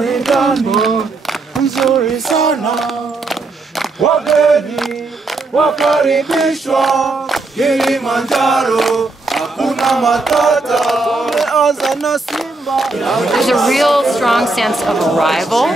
bwana, habari gani? Nzuri sana, wageni wakaribishwa Kilimanjaro, hakuna matata. Tumeanza na Simba. There's a real strong sense of arrival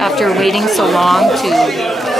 after waiting so long to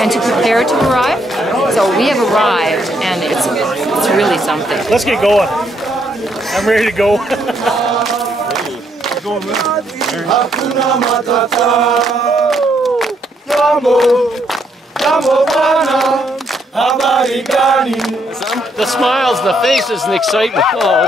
and to prepare to arrive. So we have arrived and it's it's really something. Let's get going. I'm ready to go. Hakuna matata. Jambo, jambo bwana, habari gani? The smiles, the faces, and the excitement. Oh,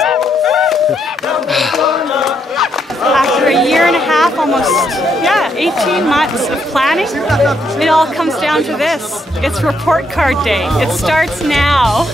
After a year and a half, almost, yeah, 18 months of planning, it all comes down to this. It's report card day. It starts now.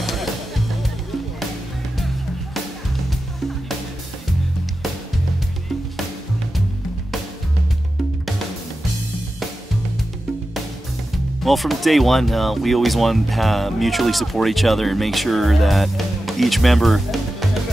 Well, from day one, uh, we always want to uh, mutually support each other and make sure that each member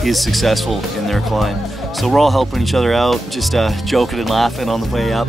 is successful in their climb. So we're all helping each other out, just uh, joking and laughing on the way up.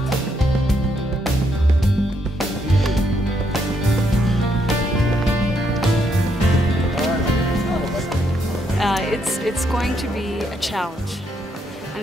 Uh, it's it's going to be a challenge,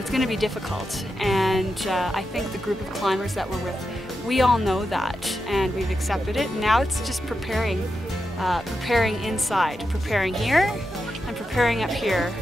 it's going to be difficult. And uh, I think the group of climbers that we're with, we all know that, and we've accepted it. Now it's just preparing, uh, preparing inside, preparing here, and preparing up here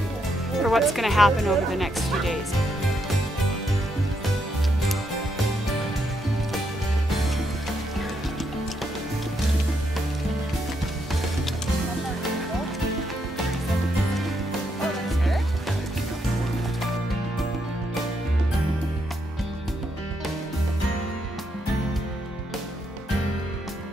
for what's going to happen over the next few days.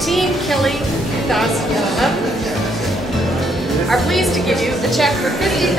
Team Kelly 2011 are pleased to give you a check for $50,000.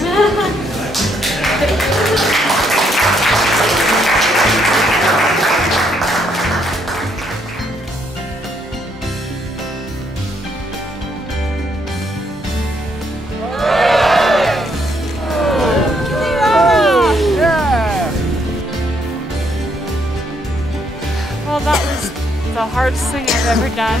Well, that was the hardest thing I've ever done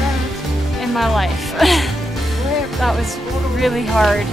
in my life. that was really hard.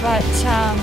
But um,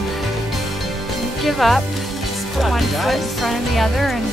you give up, just put one foot in front of the other and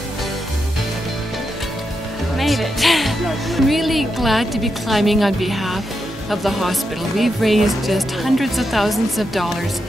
made it. I'm really glad to be climbing on behalf of the hospital. We've raised just hundreds of thousands of dollars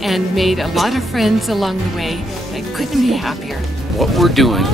and made a lot of friends along the way. I couldn't be happier. what we're doing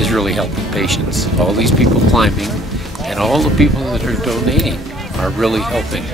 is really helping patients. All these people climbing and all the people that are donating are really helping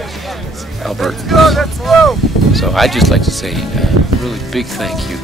Albertans. So I'd just like to say a really big thank you.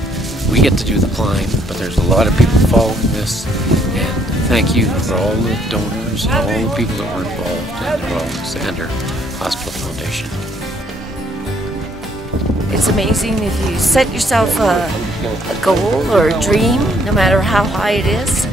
We get to do the climb, but there's a lot of people following this, and thank you for all the donors and all the people that were involved in the Royal Alexandra Hospital Foundation. It's amazing if you set yourself a, a goal or a dream, no matter how high it is,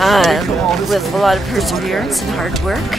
um, with a lot of perseverance and hard work,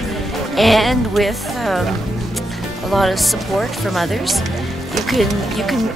and with um, a lot of support from others, you can you can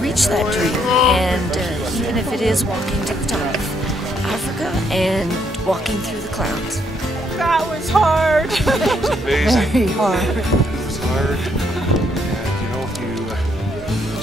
reach that dream. And uh, even if it is walking to the top of Africa and walking through the clouds. That was hard. It was amazing. Very hard. It was hard.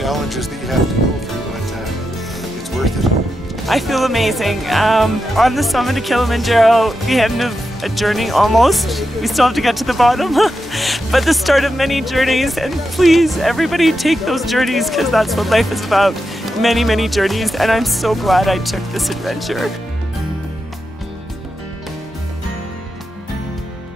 Challenges that you have to go through, but uh, it's worth it. I feel amazing. Um, on the summit of Kilimanjaro, the end of a journey almost. We still have to get to the bottom, but the start of many journeys. And please, everybody take those journeys because that's what life is about. Many, many journeys. And I'm so glad I took this adventure.